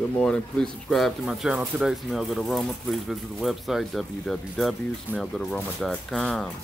Good morning. Please subscribe to my channel today, Smell Good Aroma. Please visit the website, www.smellgoodaroma.com.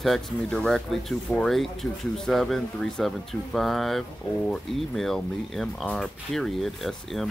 Text me directly, 248-227-3725, or email me, mr period, S-M-E-L-L-G-O-O-D-Z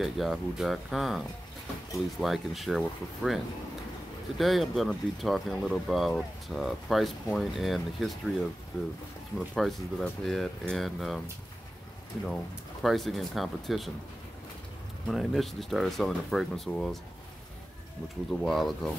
at yahoo.com. Please like and share with a friend. Today I'm going to be talking a little about uh, price point and the history of the, some of the prices that I've had and, um, you know, pricing and competition. When I initially started selling the fragrance oils, which was a while ago,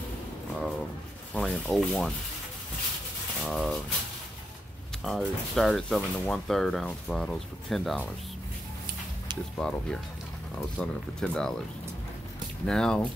um, probably in 01, uh, I started selling the one third ounce bottles for $10. This bottle here. I was selling it for $10. Now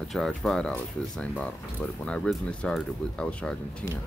I charge five dollars for the same bottle. But when I originally started it, I was charging ten.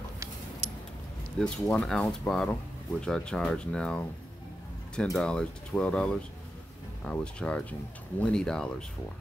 This one ounce bottle, which I charge now ten dollars to twelve dollars, I was charging twenty dollars for.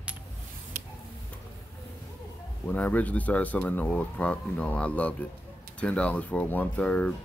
When I originally started selling the oil, you know, I loved it. Ten dollars for a one third,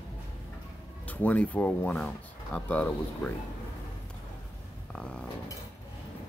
twenty for a one ounce. I thought it was great. Uh,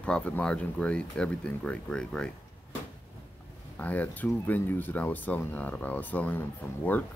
profit margin great, everything great, great, great. I had two venues that I was selling out of. I was selling them from work.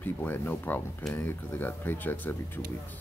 People had no problem paying it because they got paychecks every two weeks.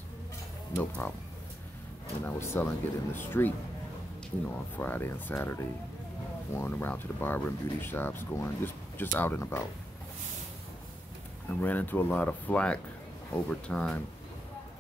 No problem. And I was selling it in the street, you know, on Friday and Saturday, going around to the barber and beauty shops, going just, just out and about. And ran into a lot of flack over time,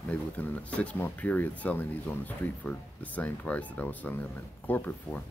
maybe within a six month period, selling these on the street for the same price that I was selling them at corporate for.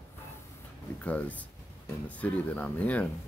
Because in the city that I'm in,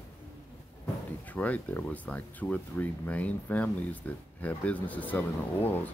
Detroit, there was like two or three main families that had businesses selling the oils,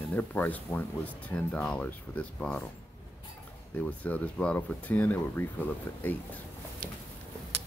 and their price point was ten dollars for this bottle. They would sell this bottle for ten, they would refill it for eight.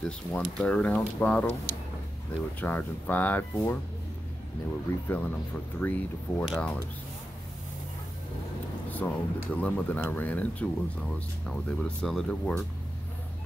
This one third ounce bottle, they were charging five for, and they were refilling them for three to four dollars. So the dilemma that I ran into was I was I was able to sell it at work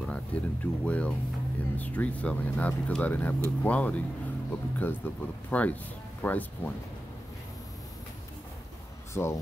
but I didn't do well in the street selling, and not because I didn't have good quality, but because of the price, price point. So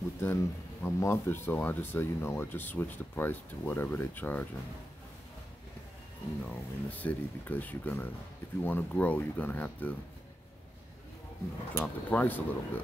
within a month or so, I just said, you know what, just switch the price to whatever they charge, and you know, in the city, because you're gonna, if you want to grow, you're gonna have to you know, drop the price a little bit.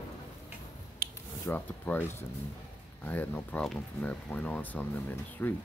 I dropped the price, and I had no problem from that point on selling them in the street.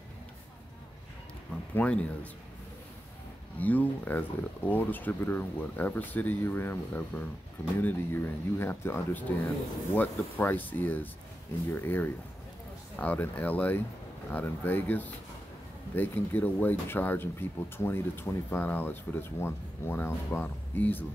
My point is, you as an oil distributor, whatever city you're in, whatever community you're in, you have to understand what the price is in your area. Out in LA, out in Vegas, they can get away charging people 20 to $25 for this one one ounce bottle easily.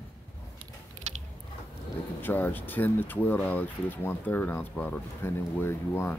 They can charge 10 to $12 for this one third ounce bottle depending where you are.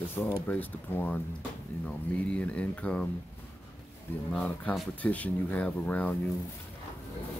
It's all based upon, you know, median income, the amount of competition you have around you,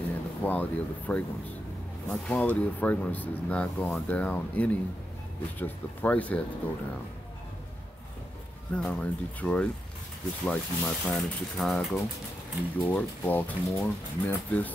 and the quality of the fragrance. My quality of fragrance has not gone down any, it's just the price had to go down. Now in Detroit, just like you might find in Chicago, New York, Baltimore, Memphis,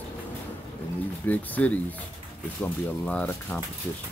in these big cities, there's gonna be a lot of competition.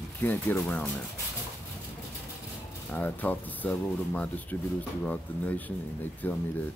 You can't get around that. I talked to several of my distributors throughout the nation, and they tell me that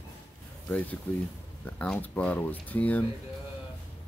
basically the ounce bottle is 10,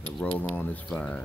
the roll-on is 5.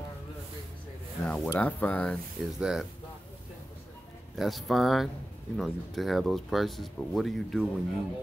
Now, what I find is that that's fine, you know, to have those prices, but what do you do when you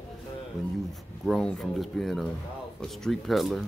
when you've grown from just being a, a street peddler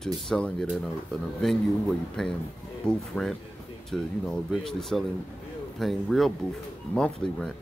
to selling it in a, in a venue where you're paying booth rent to, you know, eventually selling, paying real booth monthly rent?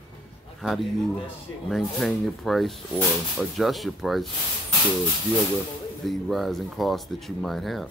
How do you maintain your price or adjust your price to deal with the rising costs that you might have.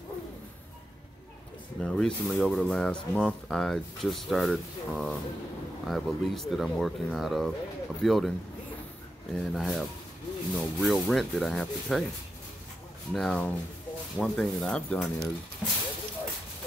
Now, recently, over the last month, I just started. Uh, I have a lease that I'm working out of a building, and I have, you know, real rent that I have to pay. Now, one thing that I've done is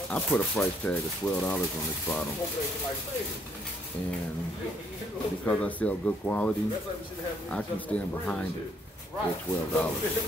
I put a price tag of twelve dollars on this bottle and because I sell good quality, I can stand behind it at twelve dollars.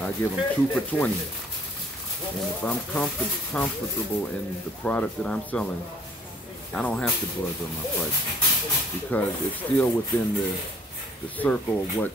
I give them two for twenty, and if I'm comfort comfortable in the product that I'm selling, I don't have to budge on my price because it's still within the the circle of what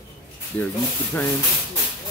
they're used to paying.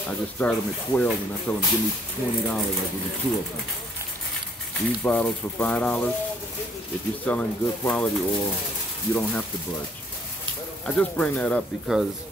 I just start them at 12 and I tell them, give me $20, I'll give you two of them. These bottles for $5, if you're selling good quality oil, you don't have to budge. I just bring that up because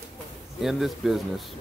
in this business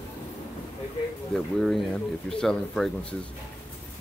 that we're in, if you're selling fragrances,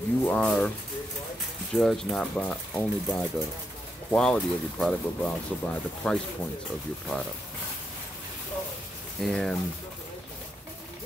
you are judged not by only by the quality of your product, but also by the price points of your product. And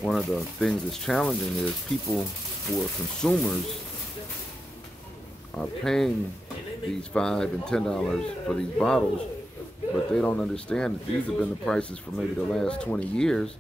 one of the things that's challenging is people who are consumers are paying these five and ten dollars for these bottles, but they don't understand that these have been the prices for maybe the last 20 years,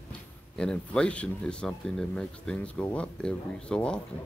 and inflation is something that makes things go up every so often.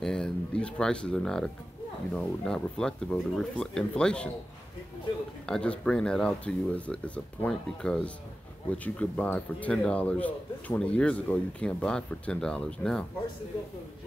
And these prices are not, a, you know, not reflective of the refl- inflation. I just bring that out to you as a, as a point because what you could buy for ten dollars 20 years ago, you can't buy for ten dollars now.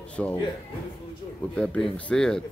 So, with that being said,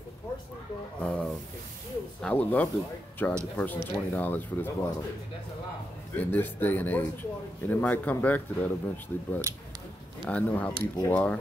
uh, I would love to charge a person twenty dollars for this bottle in this day and age, and it might come back to that eventually. But I know how people are.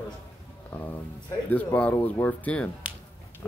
Um, this bottle is worth ten.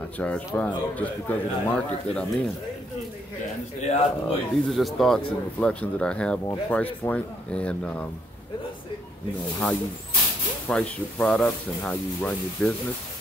I charge five just because of the market that I'm in. Uh, these are just thoughts and reflections that I have on price point and um, you know how you price your products and how you run your business.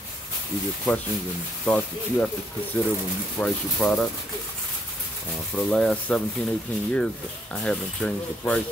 These are questions and thoughts that you have to consider when you price your product. Uh, for the last 17, 18 years, I haven't changed the price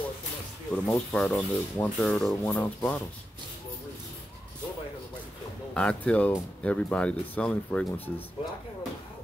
for the most part on the one third or one ounce bottles. I tell everybody that's selling fragrances,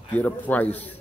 get a price,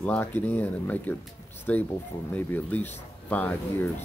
lock it in, and make it stable for maybe at least five years.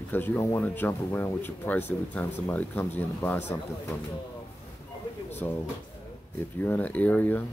Because you don't want to jump around with your price every time somebody comes in to buy something from you. So if you're in an area,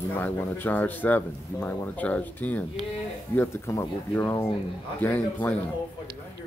you might want to charge seven. You might want to charge ten. You have to come up with your own game plan.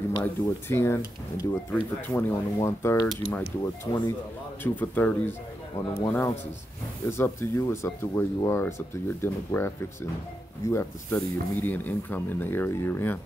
You might do a 10 and do a 3 for 20 on the one thirds. You might do a 20, 2 for 30s on the one ounces. It's up to you. It's up to where you are. It's up to your demographics. And you have to study your median income in the area you're in.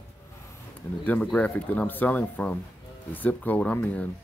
And the demographic that I'm selling from, the zip code I'm in,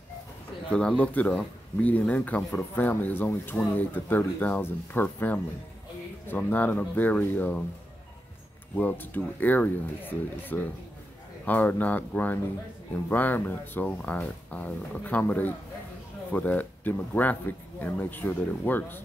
because I looked it up, median income for the family is only 28 to 30,000 per family. So I'm not in a very um, well-to-do area. It's a, it's a hard knock, grimy environment. So I, I accommodate for that demographic and make sure that it works.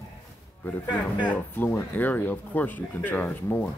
But if you're in a more affluent area, of course you can charge more.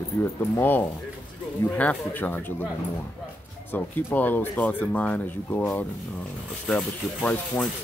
If you're at the mall, you have to charge a little more. So keep all those thoughts in mind as you go out and uh, establish your price points.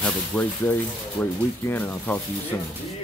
Have a great day, great weekend, and I'll talk to you soon.